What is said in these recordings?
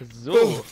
So, Oh.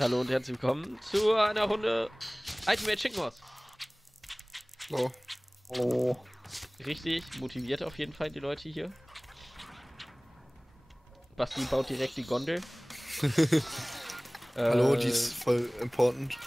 hallo und herzlich willkommen zu einer Runde Ultimate Chicken Wars. Oh. Oh. Richtig motiviert auf jeden Fall die Leute hier. Basti baut direkt die Gondel. Hallo, Äh, die ist voll important.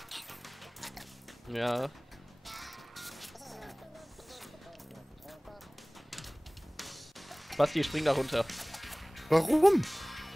Ja. Basti, spring da runter. Warum?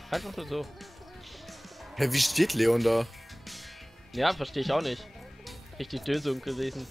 Einfach nur so. Hä, wie steht Leon da? Ja, verstehe ich auch nicht. Richtig Dösung gewesen.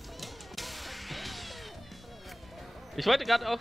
Ich wollte gerade auch.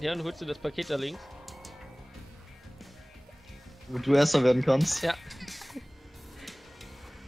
Ja, dann holst du das Paket da links. Wo du Erster werden kannst. Ja.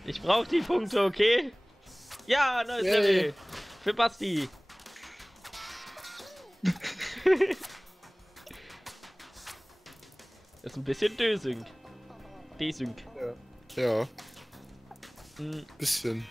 Ich brauche die Punkte, okay? Ja, neues. Level. Für Basti. ist ein bisschen Dösing. Desync. Ja, Hm, bisschen.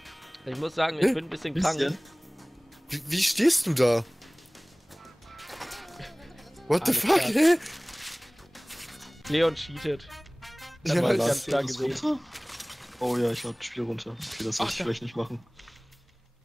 Ich muss sagen, ich bin ein bisschen krank. Bisschen. Wie, wie stehst du da? What the Alles fuck, hä? Leon cheatet. Das Ja, das- ganz klar gesehen. runter? Oh ja, ich hab das Spiel runter. Okay, das soll ich ja. vielleicht nicht machen.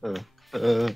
Äh. Äh.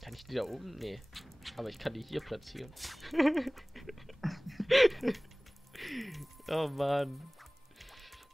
Kann ich die da oben? Nee. Aber ich kann die hier platzieren. oh Mann.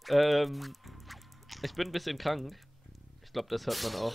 Ähm, ich bin ein bisschen krank. Ich glaube, das hört man auch.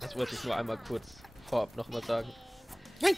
Das wollte ich nur einmal kurz vorab nochmal sagen. Nein.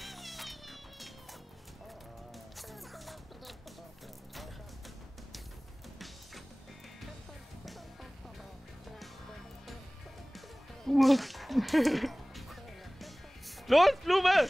Los, Blume!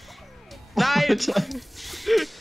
Nein!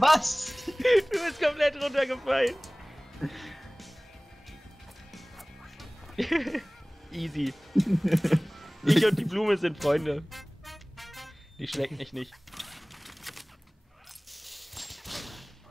Was? Du bist komplett runtergefallen. Easy. Ich und die Blume sind Freunde. Die schlägt mich nicht.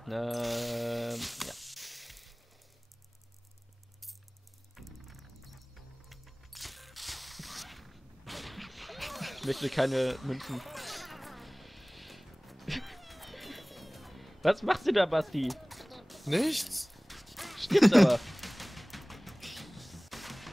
Ähm, ja. Ich möchte keine Münzen. Was machst du da, Basti? Nichts? Stimmt's aber.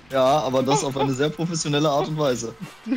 Ja, aber das auf eine sehr professionelle Art und Weise.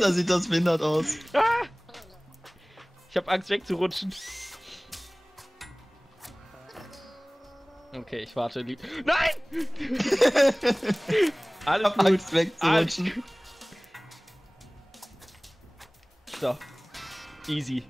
da sieht das behindert aus. Ich habe Angst wegzurutschen. Okay, ich warte lieb. Nein! Alles Hab gut. Angst wegzurutschen. So. Easy.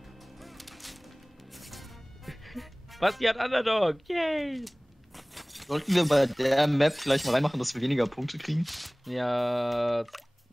Basti hat Underdog. Yay! Sollten wir bei der Map vielleicht mal reinmachen, dass wir weniger Punkte kriegen? Ja.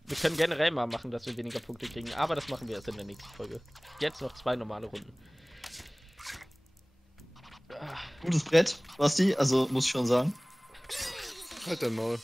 Wir können generell mal machen, dass wir weniger Punkte kriegen, aber das machen wir erst in der nächsten Folge. Jetzt noch zwei normale Runden. Gutes Brett, Basti, also muss ich schon sagen. Halt dein Maul.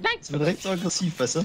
Nein! Ist mir direkt so aggressiv, weißt du?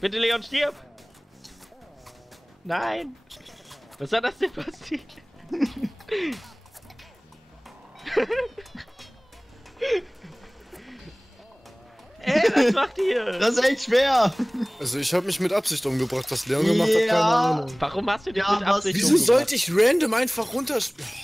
Bitte Leon, stirb! Nein! Was war das denn, Basti? Ey, was macht ihr? Das ist echt schwer! Also ich habe mich mit Absicht umgebracht. Was Leon gemacht hat, keine Ja. Ahnung. Warum hast du dich Ja, mit Absicht Wieso umgebracht? sollte ich random einfach runter...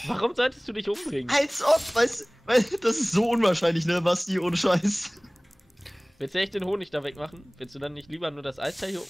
Warum solltest du dich umbringen? Als ob, weißt weil das ist so unwahrscheinlich, ne, Basti, ohne Scheiß. Willst du echt den Honig da wegmachen? Willst du dann nicht lieber nur das Eisteil hier?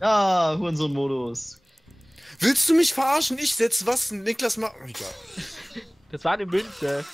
Ja, Hurensohn-Modus. Willst du mich verarschen? Ich setz was, Niklas macht... Egal. Das war eine Münze.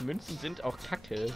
Münzen sind auch kacke.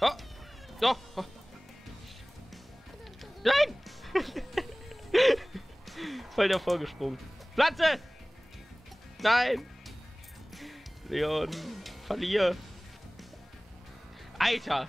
Oh! Doch! Oh. Nein! Voll davor gesprungen. Pflanze! Nein! Leon, verlier. Alter!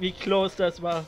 Wie close das war.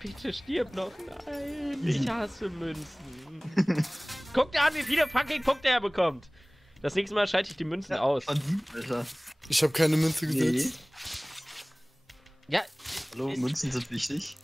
Bitte stirb noch. Nein, ich hasse Münzen. Guck dir an, wie viele fucking Punkte er bekommt. Das nächste Mal schalte ich die Münzen aus. Verdient, Alter. Ich habe keine Münze gesetzt. Ja, Hallo, Münzen sind wichtig.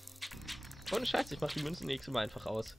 ohne Scheiß, ich mach die Münzen nächste Mal einfach aus.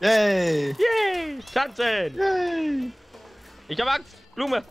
Yay! Yay! Tanzen! Yay! Ich hab Angst! Blume!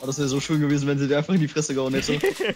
Oh, das wäre so schön gewesen, wenn sie dir einfach in die Fresse gehauen hätte.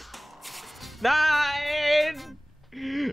Nein!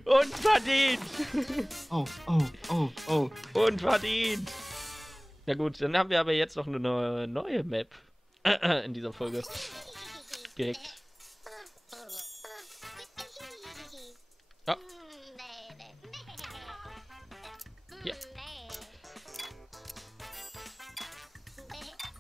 Unverdient! Oh, oh, oh, oh. Unverdient! Na gut, dann haben wir aber jetzt noch eine neue, neue Map in dieser Folge. Direkt.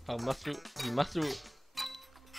Warum machst du. Wie machst du.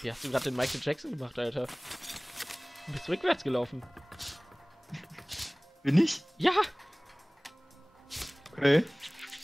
Wie hast du gerade den Michael Jackson gemacht, Alter? Du bist rückwärts gelaufen. Bin ich? Ja! Okay.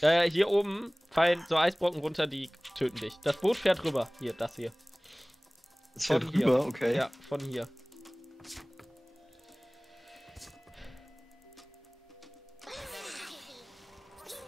Äh, hier oben fallen so Eisbrocken runter, die töten dich. Das Boot fährt rüber. Hier, das hier. Das fährt hier. rüber, okay. Ja, von hier.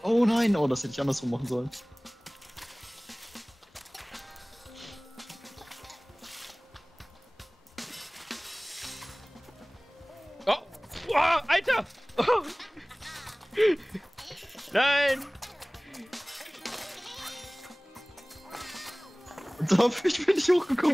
Oh nein, oh, das hätte ich andersrum machen sollen.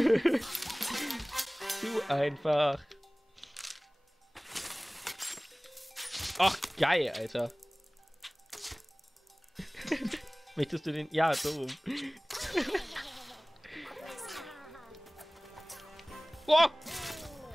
Zu einfach. Ach, geil, Alter. Möchtest du den... Ja, so rum. oh!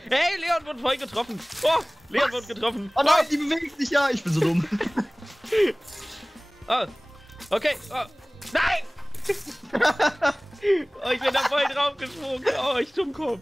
Hey, Leon wird voll getroffen. Oh, Leon wird getroffen. Oh nein, die bewegt sich ja. Ich bin so dumm. Oh, okay. Oh. Nein! Oh, ich bin da voll drauf gesprungen. Oh, ich zum Kopf.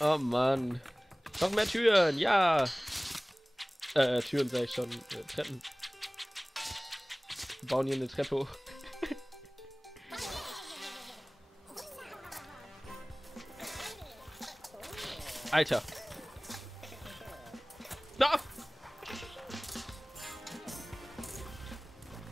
Oh Mann. Noch mehr Türen, ja. Äh, Türen sag ich schon. Äh, Treppen. Wir bauen hier eine Treppe hoch. Alter. Na!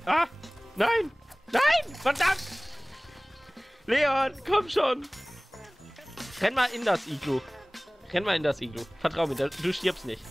Ah! Nein! Nein! Verdammt! Leon, komm schon! Renn mal in das Iglu. Renn mal in das Iglu. Vertrau mir, du stirbst nicht.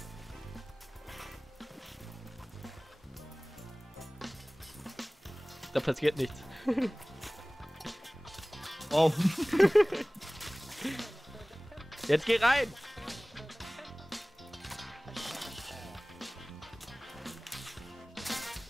Da passiert nichts. Oh. Jetzt geh rein!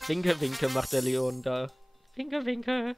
Winke, winke macht der Leon da. Winke, winke.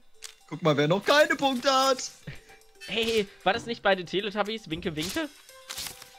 Guck mal, wer noch keine Punkte hat. Hey, war das nicht bei den Teletubbies? Winke, winke?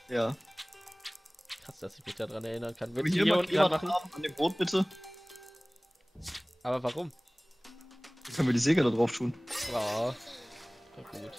Ja. Krass, dass ich mich daran erinnern kann. Du hier Klima machen? haben an dem Boot bitte? Aber warum? Dann können wir die Säge da drauf tun. Ja. Gut.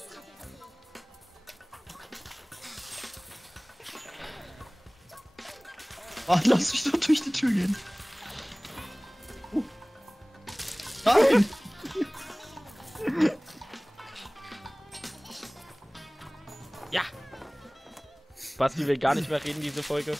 Ah, lass mich doch durch die Tür gehen. Nein! Ja! Basti will gar nicht mehr reden, diese Folge.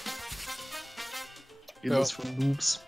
Ihr Ja. das von Noobs.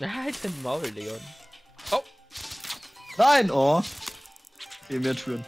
Halt den Maul, Leon. Oh! Nein, oh. Hier mehr Türen.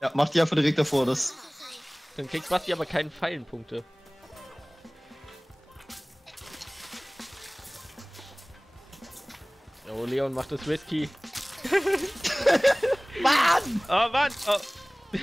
Ja, mach die einfach direkt davor, das. Dann kriegt Basti aber keinen Pfeilenpunkte. Oh, Leon macht es risky. Mann! Oh Mann! Oh.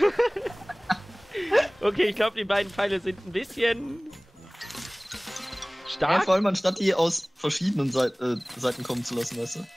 okay, ich glaube, die beiden Pfeile sind ein bisschen Ja, stark. vor allem anstatt die aus verschiedenen Seit äh, Seiten kommen zu lassen, weißt du?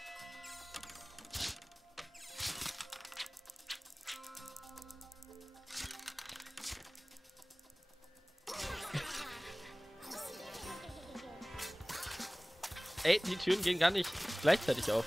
Die Türen gehen gar nicht gleichzeitig auf.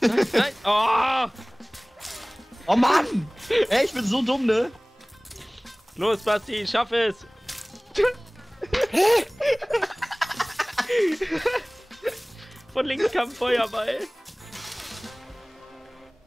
Nein, nein. Oh! Oh Mann! Ey, ich bin so dumm, ne? Los, Basti, schaff es! Von links kam Feuerball.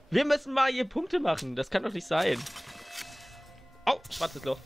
Wir müssen mal hier Punkte machen. Das kann doch nicht sein. Au, schwarzes Loch.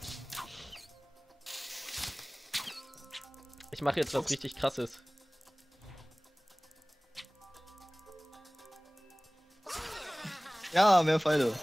Ich mache jetzt was richtig krasses. Ja, mehr Pfeile.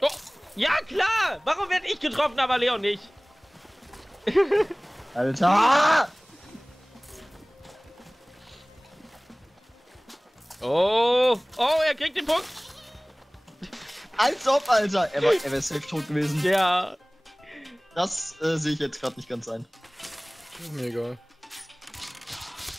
Oh, ja klar! Warum werde ich getroffen, aber Leon nicht? Alter! Oh, oh, er kriegt den Punkt. Als ob, Alter! Er war, er wäre safe tot gewesen. Ja. Das äh, sehe ich jetzt gerade nicht ganz ein. Mir egal.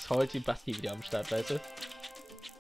Salty Basti wieder am Start, weißt du?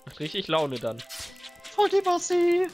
Macht richtig Laune dann. Voll die Bossi!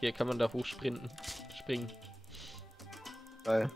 Hier kann man da hoch sprinten. Springen. Geil.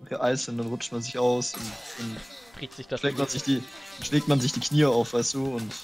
Okay, Eis und dann rutscht man sich aus und, und Bricht sich das. schlägt man sich die, schlägt man sich die Knie auf, weißt du, und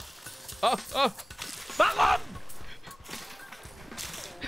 Oh, oh. Warum?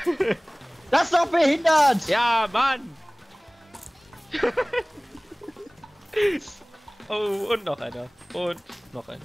Das ist doch behindert! Ja, Mann! oh, und noch einer. Und noch einer.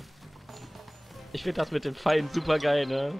Ich finde das mit den Pfeilen super geil, ne?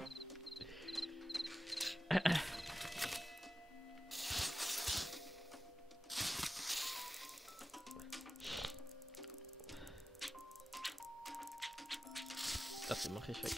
Das hier mache ich weg.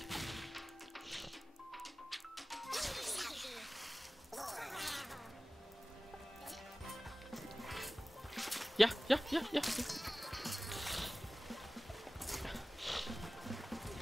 Ja, ja, ja, ja.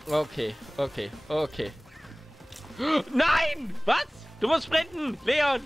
Okay, okay, okay. Nein! Was? Du musst sprinten, Leon!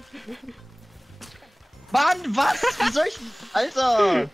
Mann, was? Wie soll ich. Alter!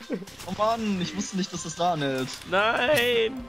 Oh Mann, ich wusste nicht, dass das da anhält. Nein!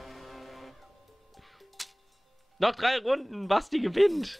Noch drei Runden, Basti gewinnt.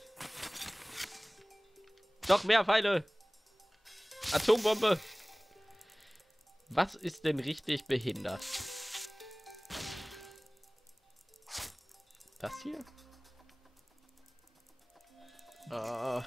Noch mehr Pfeile. Atombombe. Was ist denn richtig behindert? Das hier? Ah,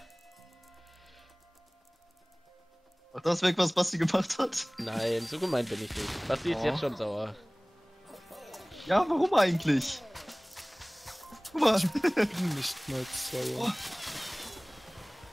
Mach das weg, was Basti gemacht hat. nein, so gemeint bin ich nicht. Basti ist Oh. jetzt schon sauer. Ja, warum eigentlich? Guck mal. Bin nicht mal sauer.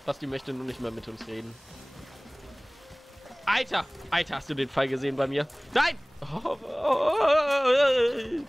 Basti möchte nur nicht mehr mit uns reden. Alter! Alter, hast du den Fall gesehen bei mir? Nein! Oh, oh,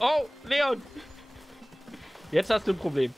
oh, Leon! Jetzt hast du ein Problem.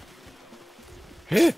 Hä?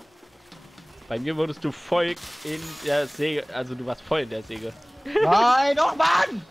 Bei mir wurdest du voll in der Säge, also du warst voll in der Säge. Nein, doch, Mann!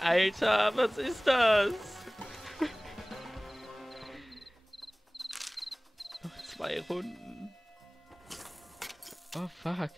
Alter, was ist das? Noch zwei Runden. Oh fuck.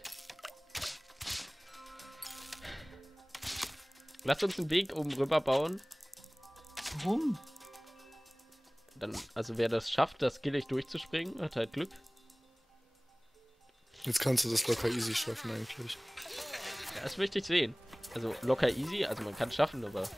Lass uns einen Weg oben rüber bauen. Warum? Dann, also wer das schafft, das skillig durchzuspringen, hat halt Glück. Jetzt kannst du das locker easy schaffen eigentlich. Ja, das möchte ich sehen. Also locker easy, also man kann es schaffen, aber.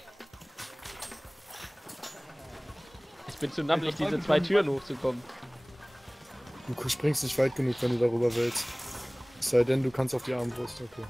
Ich bin zu nammelig, diese zwei Türen hochzukommen. Du springst nicht weit genug, wenn du darüber willst. Es sei denn, du kannst auf die Armbrust, okay.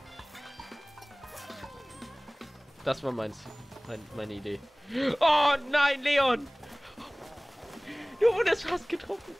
Das war meins. Mein, meine Idee. Oh nein, Leon! Du wurdest fast getroffen.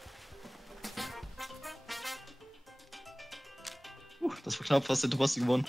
Uh, das war knapp, fast hätte Basti gewonnen.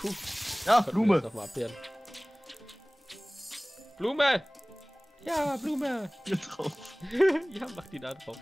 Puh, Ja, konnten Blume. Noch mal abwehren. Blume! Ja, Blume! Hier drauf. ja, mach die da drauf.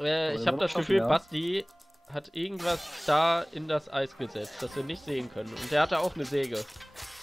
Äh, ich habe das Gefühl, ja. Basti hat irgendwas da in das Eis gesetzt, das wir nicht sehen können. Und der hatte auch eine Säge.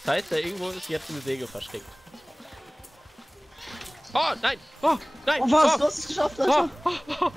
Das heißt, da irgendwo ist jetzt eine Säge versteckt. Oh, nein! Oh, nein! Oh was? Oh, Du hast es geschafft, Alter. oh, oh.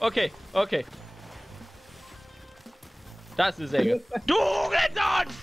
Okay, okay. Da ist eine Säge. du Hurensohn!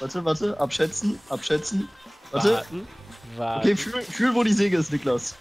Warte, warte. Abschätzen, abschätzen. Warte. Warten. Warten. Okay, fühl, fühl, wo die Säge ist, Niklas.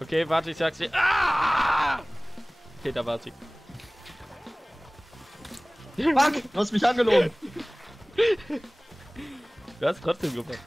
Okay, warte, ich sag's dir. Ah! Okay, da war sie. Fuck, du hast mich angelogen. Du hast trotzdem gemacht.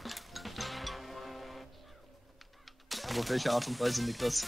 Aber auf welche Art und Weise, Niklas?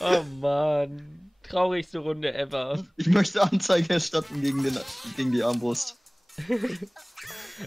Oh Mann. Traurigste Runde ever. Ich möchte Anzeige erstatten gegen, den, gegen die Armbrust.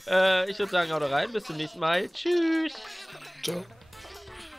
Äh, ich würde sagen, haut rein. Bis zum nächsten Mal. Tschüss. Ciao.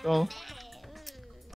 Ciao.